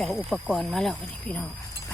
สียอุปกรณ์มาแล้วนี่พี่น้องไป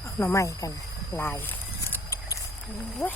เอาหน่อไม้กันลายโอ้ย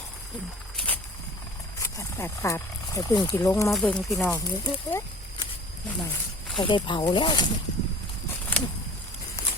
ตัดตัดตัดเดี๋ยวพึ่งลงมาเบิ่งพี่น้องเยอะๆหน่อไม้เขาได้เผาแล้ว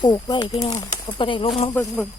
ปลูกไว้พี่น้องเขาก็ได้ลงมาเบิ่งเบิ่ง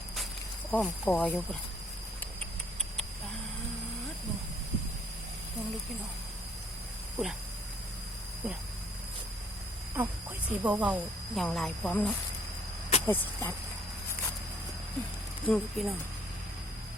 อ้อมกออยู่พุ่นปาดเบิ่งลองดูพี่น้องพุ่นะพุ่นน่ะเอ้าค่อยสีเบาอย่างไรพร้อมเนาะค่อยสิตัดอืมดูพี่น้อง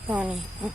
นอนนี่อืม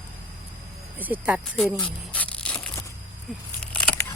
ค่อยสิตัดซื้อนี่เลย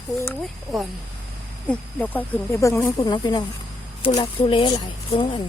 โอ้ยอ่อนเดี๋ยวก็ขึ้นไปเบิ่งนั่งคุณนะพี่น้องทุลักทุเลหลายเพิ่งอัน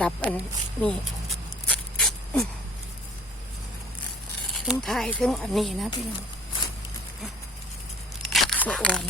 จับอันนี้ทั้งไทยทั้งอันนี้นะพี่น้องอ่อน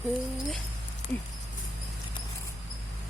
เฮ้ย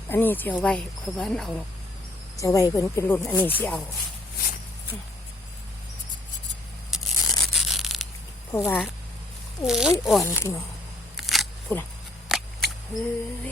อันนี้เสียวไว้ค่อยบ้านเอาหรอกจะไว้เป็นเป็นรุ่นอันนี้สิเอาเพราะว่าโอ้ยอ่อนพี่น้องพูดนะเฮ้ย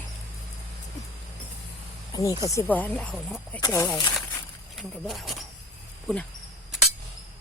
อันนี้เขาสิบอันเอาเนาะไว้เจ้าไว้ฉันก็บ่เอาพูดนะ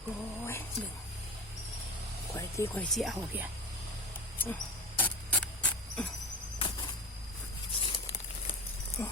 โอ้ยเบิ่งข่อยที่ข่อยสิเอาเพียออื้ออื้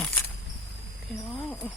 อพี่น้องอื้อ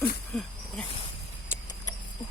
อื้ออื้อพูดนะอื้อ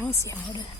ฟังเสียงเขาด้วย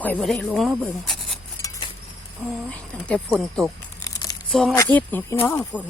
ข่อยบ่ได้ลงมาเบิ่งตั้งแต่ฝนตกสองอาทิตย์นี่พี่น้องฝน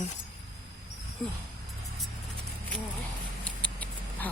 เผา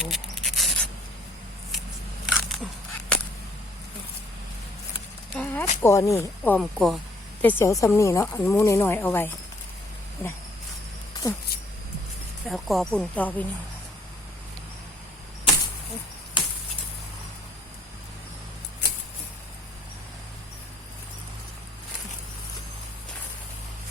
ปาดก่อนี่อ้อมก่อแต่เสียวซำนี่เนาะอันหมูน้อยๆเอาไว้นะแล้วก่อปุ่นต่อพี่น้อง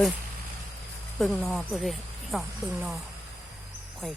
เบิ่งเบิ่งนอไปเลยพี่น้องเบิ่งนอข่อย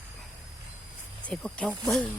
ใส่พวกแก้วเบิ่ง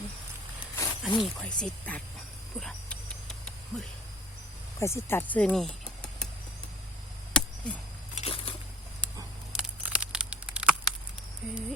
อันนี้ข่อยสิตัดพูดอะเบิ่งข่อยสิตัดซื้อนี่เอ้ย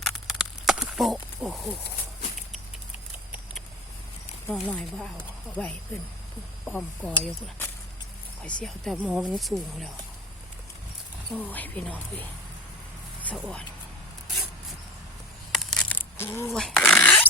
โปะโอ้โหนอหน่อยว่าเอาเอาไว้เพิ่อนอ้อมกออยู่พุ่นอะข่อยเสียวแต่โมมันสูงแล้ว โอ้ยพี่น้องพี่สะอ่อนโอ้ย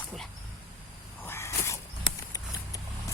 พูดละว้าย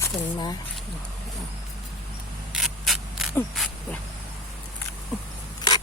ขึ้นมาอื้อพูดละ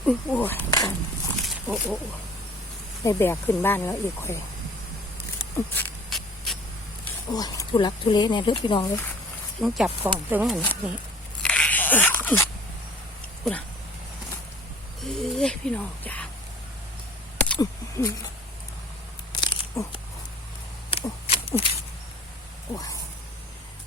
โอ้ยโอ้โอ้ในแบกขึ้นบ้านแล้วอีกคนโอ้ยทุลักทุเลเนี่ยเด้อพี่น้องเลยต้องจับของตรงนั้นนี่อื้ออื้อพูดละ เอ้ยพี่น้องจ้าโอ้ย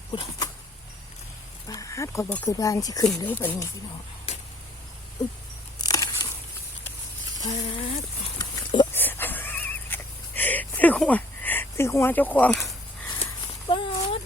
พูดปาดก็บอกคือบ้านจะขึ้นเลยแบบนี้พี่น้องปาดเอ้อซื้อหัวซื้อหัวเจ้าของปาด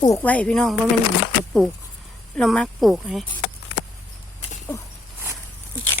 ปลูกไว้พี่น้องว่าไม่นหนักปลูก เรามักปลูกไง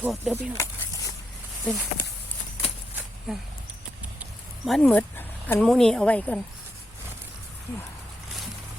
โทษเด้อพี่น้องเป็นนั่นบ้านหมดอันมูนี่เอาไว้ก่อน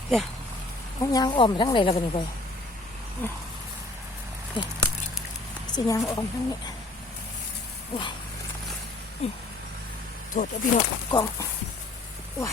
เดี๋ยวเอายางอ้อมทั้งเลยแล้วบันนี้ไปสิยางอ้อมทั้งนี้ว้ายอืมโทษเด้อพี่น้องกองว้า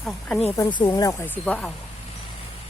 เอาอันนี้เพิ่นสูงแล้วข่อยสิบ่เอา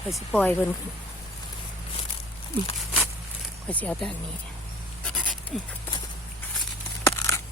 ข่อยสิปล่อยเพิ่นข่อยสิเอาแต่อันนี้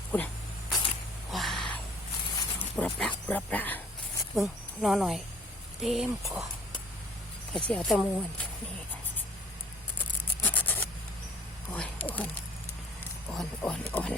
กูนะว้ายปรับปรับปรับปรับเบิ่งนอนหน่อย เต็มคอกระเสียวตะมวนนี่โอ้ยอ่อนอ่อนอ่อนอ่อน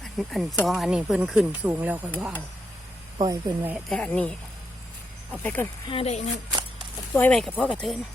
อันอันสองอันนี้เพิ่นขึ้นสูงแล้วก็ว่าเอาปล่อยเพิ่นไว้แต่อันนี้ เอาไปกันห้าได้นั่นปล่อยไว้กับพ่อกับเธอนะ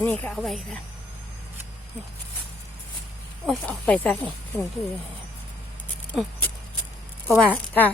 อันนี้ก็เอาไว้นะโอ้ยเอาไปซะนี่ถึงที่เพราะว่าถ้า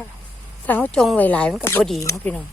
ถ้าเขาจงไว้หลายมันก็บ่ดีเนาะพี่น้อง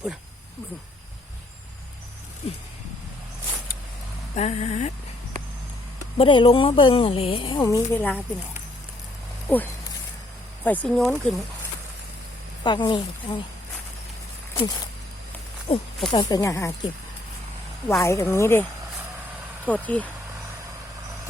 ปุ่นเบิ่งป๊าบ่ได้ลงมาเบิ่งอะแหล้วมีเวลาพี่น้องอุ้ยไปสิโยนขึ้นฟังนี่ฟังนี่อุ้ยอุ้ยไปตอนตัวอย่าหาเก็บ หวายกับนี้เด้โทษที่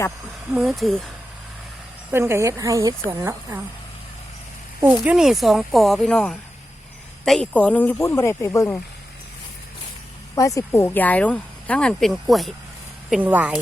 จับมือถือ เพิ่นก็เฮ็ดให้เฮ็ดสวนเนาะฟังปลูกอยู่นี่สองกอพี่น้อง แต่อีกกอหนึ่งอยู่พุ่นบ่ได้ไปเบิ่งว่าสิปลูกยายลง ทั้งอันเป็นกล้วยเป็นหวาย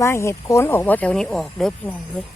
ว่าเห็ดโคนออกว่าแถวนี้ออกเด้อพี่น้องเลย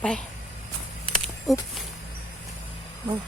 ไป อึ๊บมึง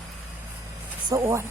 สะอ้วน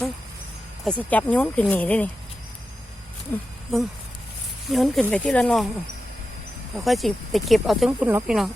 มึง ไปสิจับโยนขึ้นนี่ได้นี่อืมมึงโยนขึ้นไปที่ละน้องเราค่อยสิไปเก็บเอาทั้งคุณเนาะพี่น้อง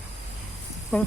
มึง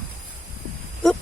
อึ๊บ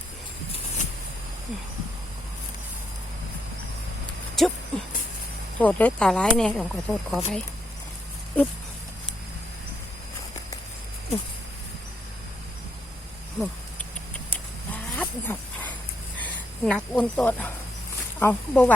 ชุบโทษเลยตาร้ายเนี่ยขอโทษขอไปอึ๊บอึ๊บหนักหนักอ้นตดเอาบ่ไหว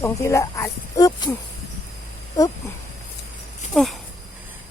ตรงที่ละอัดอึบอึบ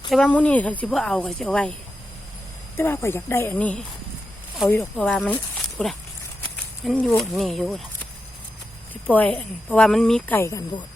แต่ว่ามูนี่เขาสิบ่อเอาก็จะเอาไว้ แต่ว่าก็อยากได้อันนี้ เอาอยู่ดอกเพราะว่ามันพูดอะมันอยู่นี่อยู่นะที่ปล่อยเพราะว่ามันมีไก่กันบด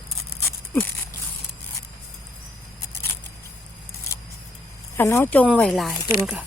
ถ้าน้องจงไว้หลายเพิ่นกับ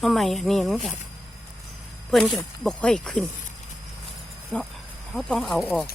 น้องใหม่อันนี้มันกับเพิ่อนจะบกค่อยขึ้นเนาะเขาต้องเอาออก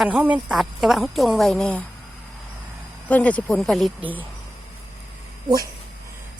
คันเขาเม่นตัด แต่ว่าเขาจงไว้เนี่ยเพื่อนก็จะผลผลิตดีโอ้ย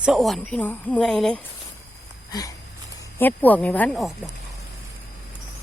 สะอ่อนพี่น้องเมื่อยเลยเฮ็ดปวกในบ้านออกดอก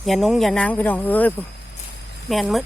อย่านงอย่านางพี่น้องเอ้ยพุ่แมนมืด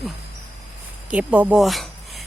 เก็บบอบอ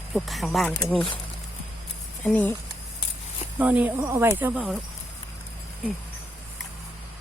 อยู่ข้างบ้านก็มี อันนี้นอนนี้เอาเอาไว้เจ้าเบาลูก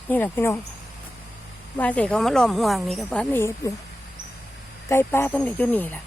นี่แหละพี่น้องบ้านเสกเขามาล้อมห่วงนี่กับบ้านนี้อยู่ ใกล้ป้าเพิ่นก็อยู่นี่แหละ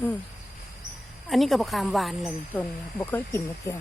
อืมอันนี้ก็บะขามหวานเลยต้นบ่เคยกินมาเดียว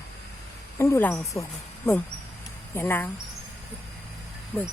มันอยู่หลังสวนเบิ่งอย่านางเบิ่ง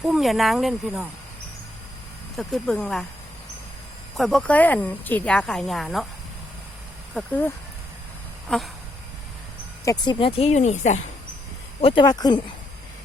พุ่มอย่านางเล่นพี่น้องก็คือเบิ่งว่าข่อยบ่เคยอันฉีดยาขายยาเนาะก็คือเอาจากสิบนาทีอยู่นี่ซะโอ้จะว่าขึ้น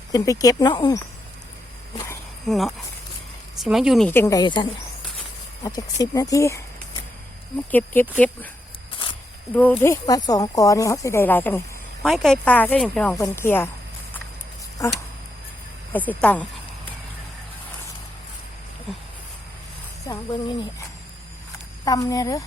ขึ้นไปเก็บเนาะเนาะสิมาอยู่นี่จังใดสัน อาจากสิบนาทีมาเก็บเก็บเก็บดูดิว่าสองกอนี่เขาสิได้หลายกันห้อยไก่ปลาก็ยังเป็นของเป็นเคียอะไปสิตังสั่งเบิ้งนี่นี่ตำเนี่ยเด้อ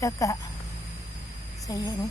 จะกะใส่เย็น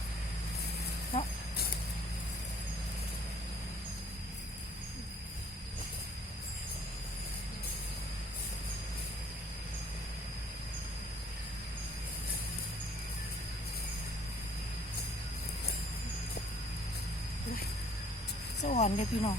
สวรรค์เด้พี่น้อง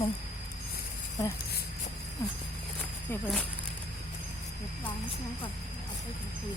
มึงไปเลยอะเดี๋ยวไปเลยเดี๋ยวล้างน้ำก่อนเอาไปถึงตี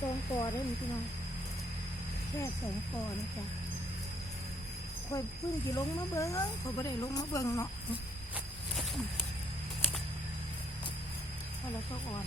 สองปอได้ไหมพี่น้องแค่สองปอนะจ๊ะคอยพิ่งกี่ลงมาเบิ้งคอยไม่ได้ลงมาเบิ้งเนาะพอแล้วก็อ่อน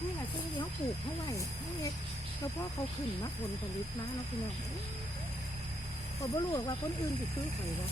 นี่แหละที่เขาปลูกเขาไว้เขาเฮ็ดแล้วพอเขาขึ้นมาผลผลิตมาเนาะพี่น้อง เขาบ่รู้ว่าคนอื่นสิซื้อข่อยบ่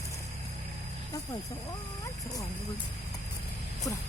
แล้วข่อยสะอ่อนสะอ่อนเลยเบิ่งพูดอะ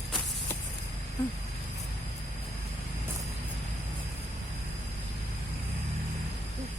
อืมอิ๊ะ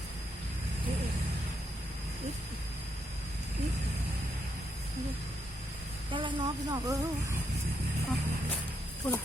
อิ๊ะอิ๊ะอิ๊ะแล้วละเน้องพี่น้องเออเอาพูดอะ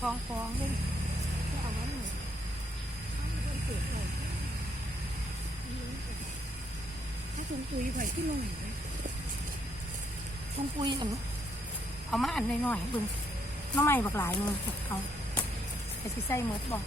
ฟองฟองเลยจะเอาไว้หน่อยเอาไว้เก็บเลย ถุงปุ๋ยไว้ที่ลงถุงปุ๋ยอันนี้เอามาอันหน้อยๆเบึงน้องใหม่บักหลายมือเอาไปสิใส่หมดบอก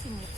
สิหมด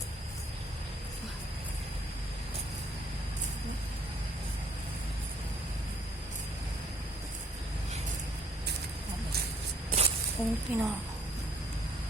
คงพี่น้อง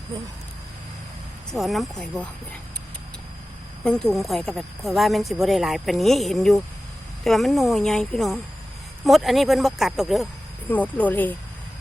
เบิ่งสอนน้ำข่อยบ่เบิ่งถุงข่อยกับแบบข่อยว่าแมันสิบ่ได้หลายปานนี้เห็นอยู่ แต่ว่ามันโนใหญ่พี่น้องมดอันนี้เพิ่นบ่กัดดอกเด้อเป็นมดโลเล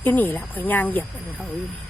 อยู่นี่ล่ะข่อยย่างเหยียบอันเขาอยู่นี่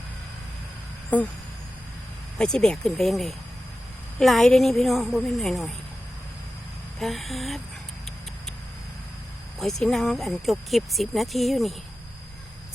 เบิ่งไปสิแบกขึ้นไปยังไงหลายเด้นี่พี่น้องบ่แม่นหน่อยๆครับข่อยสินั่งอันจบคลิปสิบนาทีอยู่นี่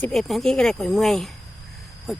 สิบเอ็ดนาทีก็ได้ข่อยเมื่อยข่อย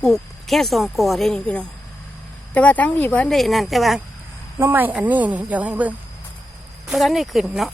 ปลูกแค่สองกอได้นี่พี่น้อง แต่ว่าทั้งที่บ้านได้นั่นแต่ว่าน้องไม้อันนี้นี่เดี๋ยวให้เบิ้งเพราะท่านได้ขึ้นเนาะ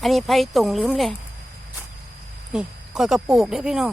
อันนี้ไผ่ตรงลืมเลยนี่ข่อยก็ปลูกได้อพี่น้อง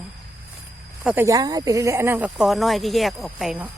เขาก็ย้ายไปเรื่อยๆอันนั้นก็กอน้อยที่แยกออกไปเนาะ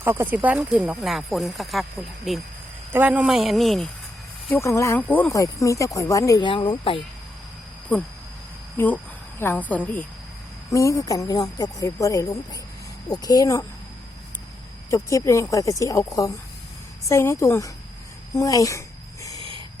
เขาก็สิบ้านขึ้นดอกหนาฝนคักๆพุ่นดิน แต่ว่าน้องไม้อันนี้นี่อยู่ข้างล่างพูนข่อยมีแต่ข่อยวันเดียวยางลงไปพุ่นอยู่หลังสวนพี่มีคือกันพี่น้องแต่ข่อยบ่ได้ลงไป โอเคเนาะ จบคลิปเลยข่อยก็สิเอาของ ใส่ในถุงเมื่อย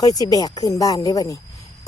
ข่อยสิแบกขึ้นบ้านได้บ่นี่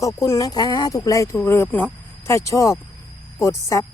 ขอบคุณนะคะทุกไลค์ทุกเริบเนาะถ้าชอบกดซับ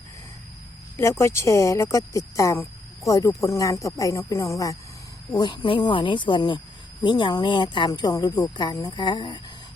แล้วก็แชร์แล้วก็ติดตามคอยดูผลงานต่อไปเนาะพี่น้องว่าโอ้ยในหัวในส่วนเนี่ยมีอย่างแน่ตามช่วงฤดูกาลนะคะ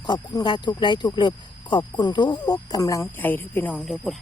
ขอบคุณค่ะทุกไลค์ทุกเลิฟขอบคุณทุกกำลังใจเด้อพี่น้องเด้อพุ่น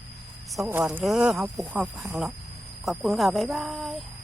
สวรรค์เด้อเขาปลูกเขาฝังเนาะขอบคุณค่ะบ๊ายบาย